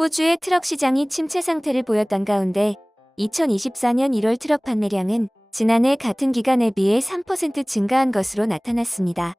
호주의 트럭 시장이 침체 상태를 보였던 가운데 2024년 1월 트럭 판매량은 지난해 같은 기간에 비해 3% 증가한 것으로 나타났습니다.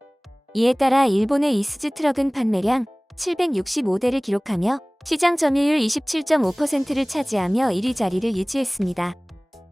이에 따라 일본의 이스즈 트럭은 판매량 765대를 기록하며 시장 점유율 27.5%를 차지하며 1위 자리를 유지했습니다.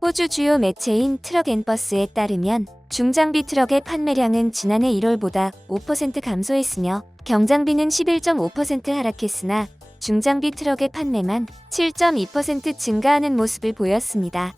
호주 주요 매체인 트럭 앤 버스에 따르면 중장비 트럭의 판매량은 지난해 1월보다 5% 감소했으며 경장비는 11.5% 하락했으나 중장비 트럭의 판매만 7.2% 증가하는 모습을 보였습니다.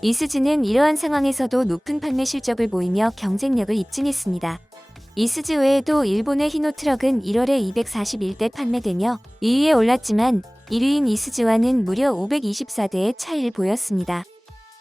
이스즈는 이러한 상황에서도 높은 판매 실적을 보이며 경쟁력을 입증했습니다. 이스즈 외에도 일본의 히노 트럭은 1월에 241대 판매되며 2위에 올랐지만 1위인 이스즈와는 무려 524대의 차이를 보였습니다.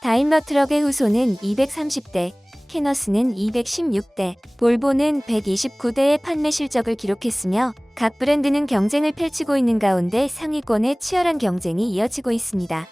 다임러 트럭의 후소는 230대, 캐너스는 216대, 볼보는 129대의 판매 실적을 기록했으며 각 브랜드는 경쟁을 펼치고 있는 가운데 상위권의 치열한 경쟁이 이어지고 있습니다.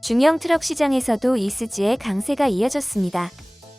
중형 트럭 시장에서도 이스즈의 강세가 이어졌습니다.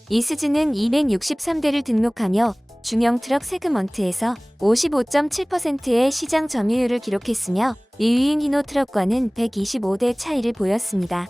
이스즈는 263대를 등록하며 중형 트럭 세그먼트에서 55.7%의 시장 점유율을 기록했으며 2위인 히노 트럭과는 125대 차이를 보였습니다.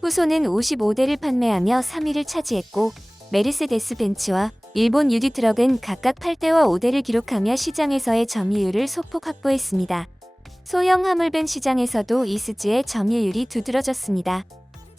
후소는 55대를 판매하며 3위를 차지했고 메르세데스 벤츠와 일본 유디 트럭은 각각 8대와 5대를 기록하며 시장에서의 점유율을 소폭 확보했습니다. 소형 화물밴 시장에서도 이스즈의 점유율이 두드러졌습니다.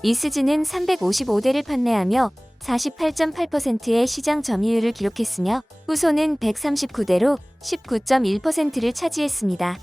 이스즈는 355대를 판매하며 48.8%의 시장 점유율을 기록했으며 후소는 139대로 19.1%를 차지했습니다.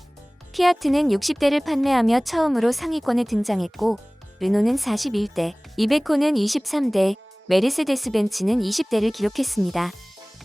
피아트는 60대를 판매하며 처음으로 상위권에 등장했고 르노는 41대, 이베코는 23대, 메르세데스 벤츠는 20대를 기록했습니다.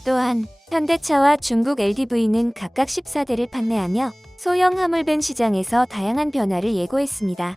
또한 현대차와 중국 LDV는 각각 14대를 판매하며 소형 화물밴 시장에서 다양한 변화를 예고했습니다.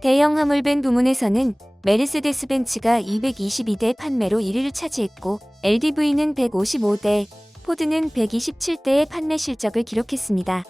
대형 화물밴 부문에서는 메르세데스 벤츠가 222대 판매로 1위를 차지했고 LDV는 155대, 포드는 127대의 판매 실적을 기록했습니다.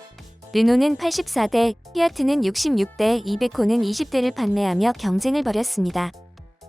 르노는 84대, 피아트는 66대, 이베코는 20대를 판매하며 경쟁을 벌였습니다.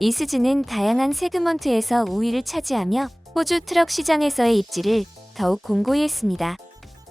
이스즈는 다양한 세그먼트에서 우위를 차지하며 호주 트럭 시장에서의 입지를 더욱 공고히 했습니다.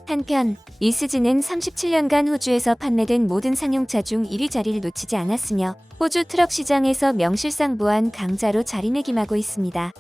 한편 이스즈는 37년간 호주에서 판매된 모든 상용차 중 1위 자리를 놓치지 않았으며 호주 트럭 시장에서 명실상부한 강자로 자리매김하고 있습니다.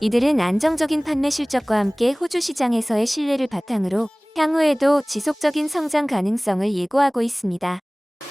이들은 안정적인 판매 실적과 함께 호주 시장에서의 신뢰를 바탕으로 향후에도 지속적인 성장 가능성을 예고하고 있습니다.